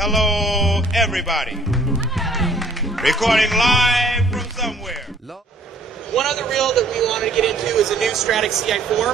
Hello, everybody. Recording live from somewhere. One other reel that we wanted to get into is a new Stradic CI4.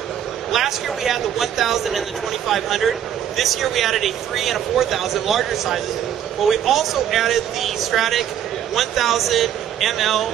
Last year we had the 1000 and the 2500. This year we added a 3 and a 4000, larger sizes. But we also added the Stradic 1000 ML,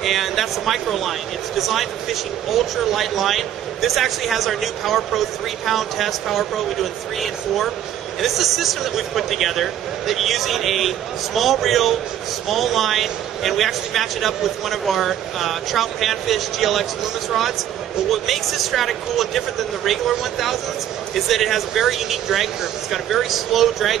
and that's the micro line. It's designed for fishing ultra light line. This actually has our new Power Pro 3 pound test Power Pro. We do in 3 and 4. And this is a system that we've put together that using a small reel, small line, and we actually match it up with one of our uh, trout panfish GLX Loomis rods. But what makes this Stradic cool and different than the regular 1000s is that it has a very unique drag curve. It's got a very slow drag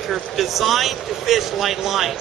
curve designed to fish light line.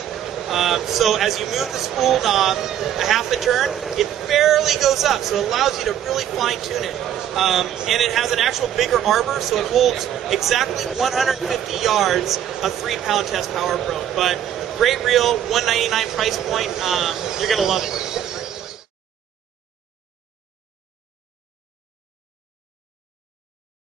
Um, so as you move the spool knob a half a turn, it barely goes up, so it allows you to really fine tune it. Um, and it has an actual bigger arbor, so it holds exactly 150 yards of three pound test Power Pro. But great reel, 199 price point. Um, you're gonna love it.